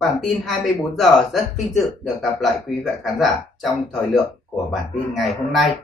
Bản tin 24 giờ rất vinh dự được gặp lại quý vị khán giả trong thời lượng của bản tin ngày hôm nay.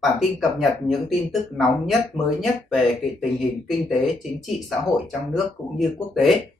Bản tin cập nhật những tin tức nóng nhất mới nhất về tình hình kinh tế, chính trị, xã hội trong nước cũng như quốc tế.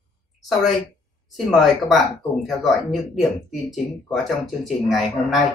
Sau đây, xin mời các bạn cùng theo dõi những điểm tin chính có trong chương trình ngày hôm nay.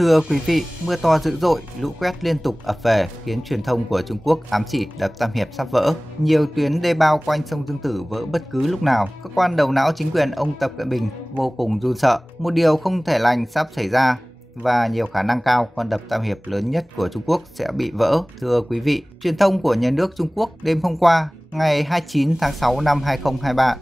Thưa quý vị, mưa to dữ dội, lũ quét liên tục ập về khiến truyền thông của Trung Quốc ám chỉ đập Tam Hiệp sắp vỡ. Nhiều tuyến đê bao quanh sông Dương Tử vỡ bất cứ lúc nào. Các quan đầu não chính quyền ông Tập Cận Bình vô cùng run sợ. Một điều không thể lành sắp xảy ra và nhiều khả năng cao con đập Tam Hiệp lớn nhất của Trung Quốc sẽ bị vỡ. Thưa quý vị, truyền thông của nhà nước Trung Quốc đêm hôm qua ngày 29 tháng 6 năm 2023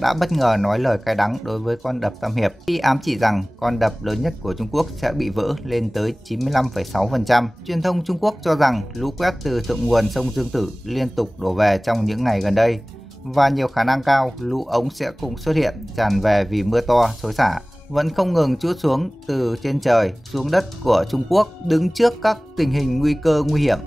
đã bất ngờ nói lời cay đắng đối với con đập Tam Hiệp khi ám chỉ rằng con đập lớn nhất của Trung Quốc sẽ bị vỡ lên tới 95,6%. Truyền thông Trung Quốc cho rằng lũ quét từ thượng nguồn sông Dương Tử liên tục đổ về trong những ngày gần đây và nhiều khả năng cao lũ ống sẽ cùng xuất hiện tràn về vì mưa to xối xả vẫn không ngừng chút xuống từ trên trời xuống đất của Trung Quốc đứng trước các tình hình nguy cơ nguy hiểm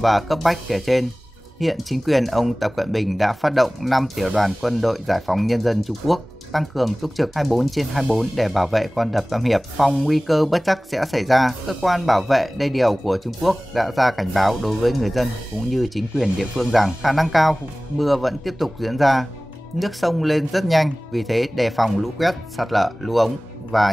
và cấp bách kể trên Hiện chính quyền ông Tập Cận Bình đã phát động 5 tiểu đoàn quân đội giải phóng nhân dân Trung Quốc tăng cường túc trực 24 trên 24 để bảo vệ con đập Tam Hiệp, phòng nguy cơ bất chắc sẽ xảy ra. Cơ quan bảo vệ đê điều của Trung Quốc đã ra cảnh báo đối với người dân cũng như chính quyền địa phương rằng khả năng cao mưa vẫn tiếp tục diễn ra. Nước sông lên rất nhanh, vì thế đề phòng lũ quét, sạt lở, lũ ống và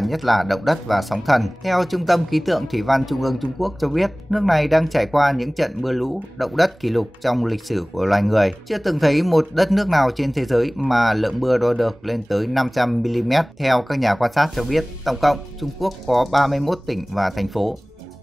nhất là động đất và sóng thần. Theo Trung tâm Khí tượng Thủy văn Trung ương Trung Quốc cho biết, nước này đang trải qua những trận mưa lũ, động đất kỷ lục trong lịch sử của loài người. Chưa từng thấy một đất nước nào trên thế giới mà lượng mưa đo được lên tới 500mm. Theo các nhà quan sát cho biết, tổng cộng Trung Quốc có 31 tỉnh và thành phố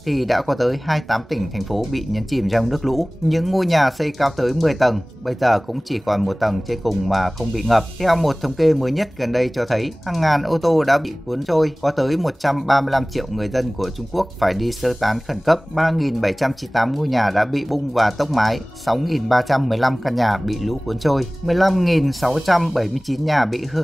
thì đã có tới 28 tỉnh thành phố bị nhấn chìm trong nước lũ. Những ngôi nhà xây cao tới 10 tầng bây giờ cũng chỉ còn một tầng trên cùng mà không bị ngập. Theo một thống kê mới nhất gần đây cho thấy hàng ngàn ô tô đã bị cuốn trôi, có tới 135 triệu người dân của Trung Quốc phải đi sơ tán khẩn cấp, 3.798 ngôi nhà đã bị bung và tốc mái, 6.315 căn nhà bị lũ cuốn trôi, 15.679 nhà bị hư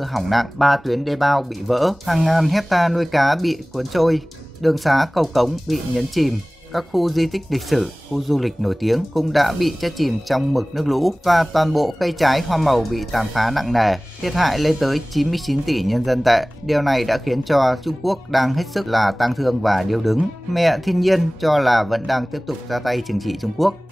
hỏng nặng, 3 tuyến đê bao bị vỡ, hàng ngàn hecta nuôi cá bị cuốn trôi, đường xá cầu cống bị nhấn chìm, các khu di tích lịch sử, khu du lịch nổi tiếng cũng đã bị chết chìm trong mực nước lũ và toàn bộ cây trái hoa màu bị tàn phá nặng nề, thiệt hại lên tới 99 tỷ nhân dân tệ. Điều này đã khiến cho Trung Quốc đang hết sức là tang thương và điêu đứng. Mẹ thiên nhiên cho là vẫn đang tiếp tục ra tay trừng trị Trung Quốc.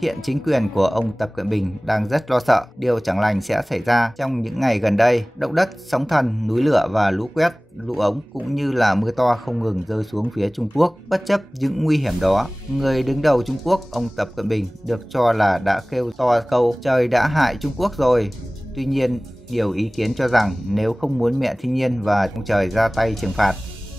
Hiện chính quyền của ông Tập Cận Bình đang rất lo sợ điều chẳng lành sẽ xảy ra trong những ngày gần đây. Động đất, sóng thần, núi lửa và lũ quét, lũ ống cũng như là mưa to không ngừng rơi xuống phía Trung Quốc. Bất chấp những nguy hiểm đó, người đứng đầu Trung Quốc, ông Tập Cận Bình được cho là đã kêu to câu trời đã hại Trung Quốc rồi. Tuy nhiên, nhiều ý kiến cho rằng nếu không muốn mẹ thiên nhiên và ông trời ra tay trừng phạt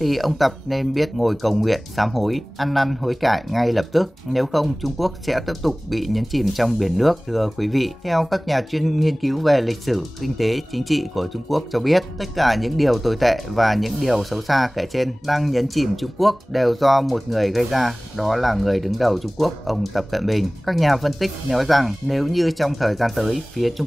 thì ông Tập nên biết ngồi cầu nguyện, sám hối, ăn năn hối cải ngay lập tức. Nếu không, Trung Quốc sẽ tiếp tục bị nhấn chìm trong biển nước. Thưa quý vị, theo các nhà chuyên nghiên cứu về lịch sử, kinh tế, chính trị của Trung Quốc cho biết, tất cả những điều tồi tệ và những điều xấu xa kể trên đang nhấn chìm Trung Quốc đều do một người gây ra, đó là người đứng đầu Trung Quốc, ông Tập Cận Bình. Các nhà phân tích nói rằng nếu như trong thời gian tới, phía Trung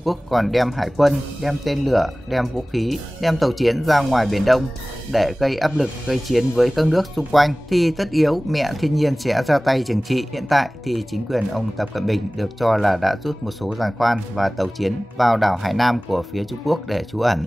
Quốc còn đem hải quân, đem tên lửa, đem vũ khí, đem tàu chiến ra ngoài Biển Đông để gây áp lực gây chiến với các nước xung quanh thì tất yếu mẹ thiên nhiên sẽ ra tay trừng trị. Hiện tại thì chính quyền ông Tập Cận Bình được cho là đã rút một số giàn khoan và tàu chiến vào đảo Hải Nam của phía Trung Quốc để trú ẩn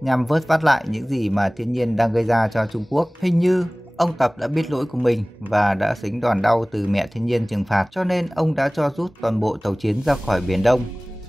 nhằm vớt vát lại những gì mà thiên nhiên đang gây ra cho Trung Quốc. Hình như ông Tập đã biết lỗi của mình và đã dính đòn đau từ mẹ thiên nhiên trừng phạt cho nên ông đã cho rút toàn bộ tàu chiến ra khỏi Biển Đông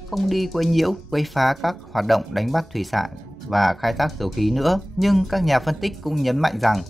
không đi quấy nhiễu, quấy phá các hoạt động đánh bắt thủy sản và khai thác dầu khí nữa. Nhưng các nhà phân tích cũng nhấn mạnh rằng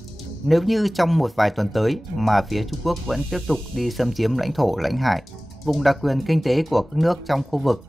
nếu như trong một vài tuần tới mà phía Trung Quốc vẫn tiếp tục đi xâm chiếm lãnh thổ lãnh hải, vùng đặc quyền kinh tế của các nước trong khu vực,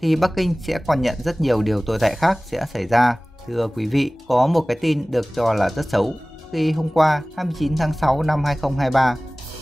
thì Bắc Kinh sẽ còn nhận rất nhiều điều tồi tệ khác sẽ xảy ra. Thưa quý vị, có một cái tin được cho là rất xấu. Khi hôm qua 29 tháng 6 năm 2023,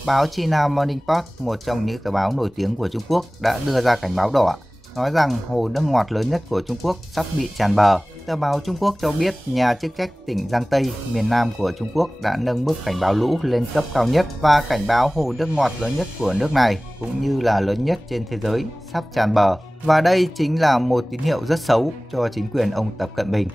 báo China Morning Post, một trong những tờ báo nổi tiếng của Trung Quốc, đã đưa ra cảnh báo đỏ, nói rằng hồ nước ngọt lớn nhất của Trung Quốc sắp bị tràn bờ. Tờ báo Trung Quốc cho biết nhà chức trách tỉnh Giang Tây, miền Nam của Trung Quốc đã nâng mức cảnh báo lũ lên cấp cao nhất và cảnh báo hồ nước ngọt lớn nhất của nước này cũng như là lớn nhất trên thế giới sắp tràn bờ. Và đây chính là một tín hiệu rất xấu cho chính quyền ông Tập Cận Bình.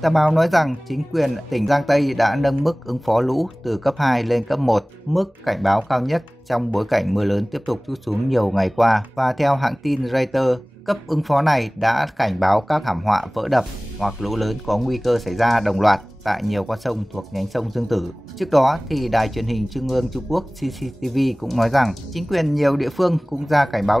Tờ báo nói rằng chính quyền tỉnh Giang Tây đã nâng mức ứng phó lũ từ cấp 2 lên cấp 1, mức cảnh báo cao nhất trong bối cảnh mưa lớn tiếp tục rút xuống nhiều ngày qua. Và theo hãng tin Reuters, cấp ứng phó này đã cảnh báo các thảm họa vỡ đập hoặc lũ lớn có nguy cơ xảy ra đồng loạt tại nhiều con sông thuộc nhánh sông Dương Tử. Trước đó thì đài truyền hình Trung ương Trung Quốc CCTV cũng nói rằng chính quyền nhiều địa phương cũng ra cảnh báo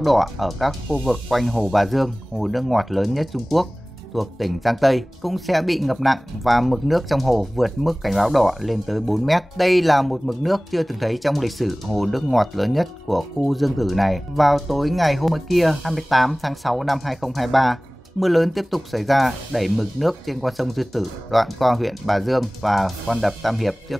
đỏ ở các khu vực quanh hồ Bà Dương, hồ nước ngọt lớn nhất Trung Quốc thuộc tỉnh Giang Tây cũng sẽ bị ngập nặng và mực nước trong hồ vượt mức cảnh báo đỏ lên tới 4 mét. Đây là một mực nước chưa từng thấy trong lịch sử hồ nước ngọt lớn nhất của khu Dương Tử này. Vào tối ngày hôm kia 28 tháng 6 năm 2023, Mưa lớn tiếp tục xảy ra đẩy mực nước trên con sông Dư Tử đoạn qua huyện Bà Dương và con đập Tam Hiệp tiếp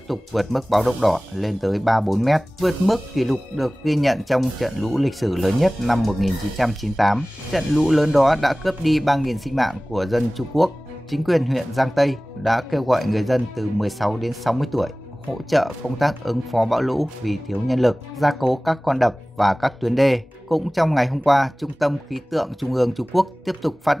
tục vượt mức báo động đỏ lên tới 3-4 mét, vượt mức kỷ lục được ghi nhận trong trận lũ lịch sử lớn nhất năm 1998. Trận lũ lớn đó đã cướp đi 3.000 sinh mạng của dân Trung Quốc. Chính quyền huyện Giang Tây đã kêu gọi người dân từ 16 đến 60 tuổi hỗ trợ công tác ứng phó bão lũ vì thiếu nhân lực, gia cố các con đập và các tuyến đê. Cũng trong ngày hôm qua, Trung tâm Khí tượng Trung ương Trung Quốc tiếp tục phát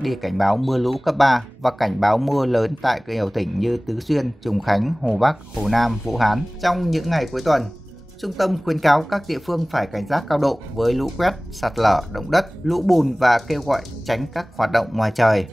đi cảnh báo mưa lũ cấp 3 và cảnh báo mưa lớn tại nhiều tỉnh như Tứ Xuyên, Trùng Khánh, Hồ Bắc, Hồ Nam, Vũ Hán. Trong những ngày cuối tuần, Trung tâm khuyến cáo các địa phương phải cảnh giác cao độ với lũ quét, sạt lở, động đất, lũ bùn và kêu gọi tránh các hoạt động ngoài trời.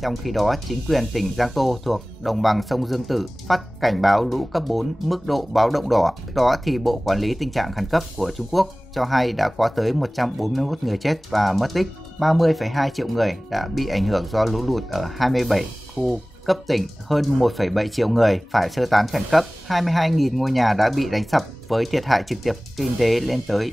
Trong khi đó, chính quyền tỉnh Giang Tô thuộc đồng bằng sông Dương Tử phát cảnh báo lũ cấp 4 mức độ báo động đỏ. Đó thì Bộ Quản lý tình trạng khẩn cấp của Trung Quốc cho hay đã có tới 141 người chết và mất tích, 30,2 triệu người đã bị ảnh hưởng do lũ lụt ở 27 khu cấp tỉnh. Hơn 1,7 triệu người phải sơ tán khẩn cấp, 22.000 ngôi nhà đã bị đánh sập với thiệt hại trực tiếp kinh tế lên tới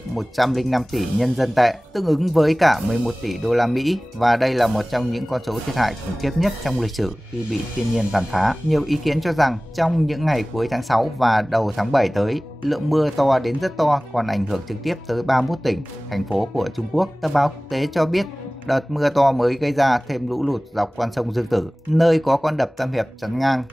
105 tỷ nhân dân tệ, tương ứng với cả 11 tỷ đô la Mỹ và đây là một trong những con số thiệt hại khủng khiếp nhất trong lịch sử khi bị thiên nhiên tàn phá. Nhiều ý kiến cho rằng trong những ngày cuối tháng 6 và đầu tháng 7 tới, lượng mưa to đến rất to còn ảnh hưởng trực tiếp tới 31 tỉnh, thành phố của Trung Quốc. Tờ báo quốc tế cho biết đợt mưa to mới gây ra thêm lũ lụt dọc con sông Dương Tử, nơi có con đập Tam Hiệp chắn ngang,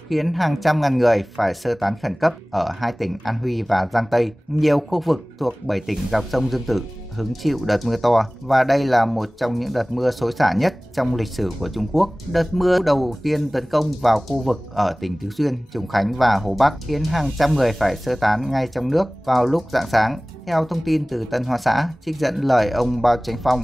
khiến hàng trăm ngàn người phải sơ tán khẩn cấp ở hai tỉnh An Huy và Giang Tây. Nhiều khu vực thuộc 7 tỉnh dọc sông Dương Tử hứng chịu đợt mưa to và đây là một trong những đợt mưa xối xả nhất trong lịch sử của Trung Quốc. Đợt mưa đầu tiên tấn công vào khu vực ở tỉnh Tứ Xuyên, Trùng Khánh và Hồ Bắc khiến hàng trăm người phải sơ tán ngay trong nước vào lúc rạng sáng. Theo thông tin từ Tân Hoa Xã, trích dẫn lời ông Bao Chánh Phong,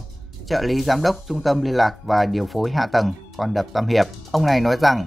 trợ lý giám đốc trung tâm liên lạc và điều phối hạ tầng con đập Tam Hiệp. Ông này nói rằng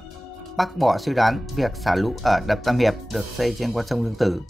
bác bỏ suy đoán việc xả lũ ở đập Tam Hiệp được xây trên con sông Dương Tử,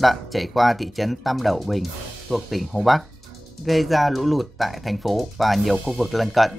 đoạn chảy qua thị trấn Tam Đậu Bình thuộc tỉnh Hồ Bắc, gây ra lũ lụt tại thành phố và nhiều khu vực lân cận.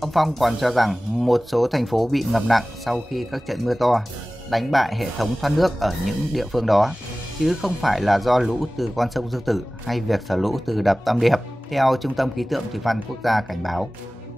Ông Phong còn cho rằng một số thành phố bị ngập nặng sau khi các trận mưa to đánh bại hệ thống thoát nước ở những địa phương đó, chứ không phải là do lũ từ con sông Dương Tử hay việc xả lũ từ đập Tam Điệp. Theo Trung tâm Khí tượng Thủy văn Quốc gia cảnh báo,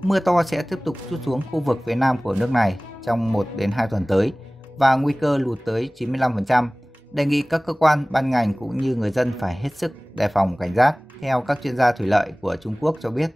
mưa to sẽ tiếp tục chút xuống khu vực phía nam của nước này trong 1 đến 2 tuần tới và nguy cơ lụt tới 95%. Đề nghị các cơ quan, ban ngành cũng như người dân phải hết sức đề phòng cảnh giác. Theo các chuyên gia thủy lợi của Trung Quốc cho biết,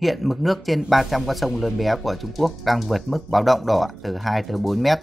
hiện mực nước trên 300 con sông lớn bé của Trung Quốc đang vượt mức báo động đỏ từ 2 tới 4 mét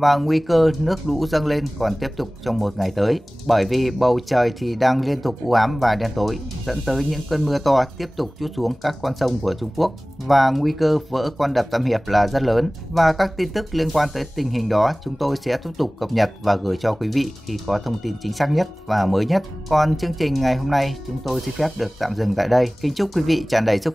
và nguy cơ nước lũ dâng lên còn tiếp tục trong một ngày tới. Bởi vì bầu trời thì đang liên tục u ám và đen tối, dẫn tới những cơn mưa to tiếp tục chút xuống các con sông của Trung Quốc. Và nguy cơ vỡ con đập Tam Hiệp là rất lớn. Và các tin tức liên quan tới tình hình đó chúng tôi sẽ tiếp tục cập nhật và gửi cho quý vị khi có thông tin chính xác nhất và mới nhất. Còn chương trình ngày hôm nay chúng tôi xin phép được tạm dừng tại đây. Kính chúc quý vị tràn đầy sức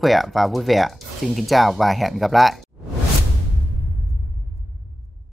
khỏe và vui vẻ. Xin kính chào và hẹn gặp lại.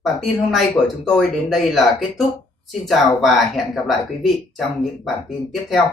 Bản tin hôm nay của chúng tôi đến đây là kết thúc. Xin chào và hẹn gặp lại quý vị trong những bản tin tiếp theo.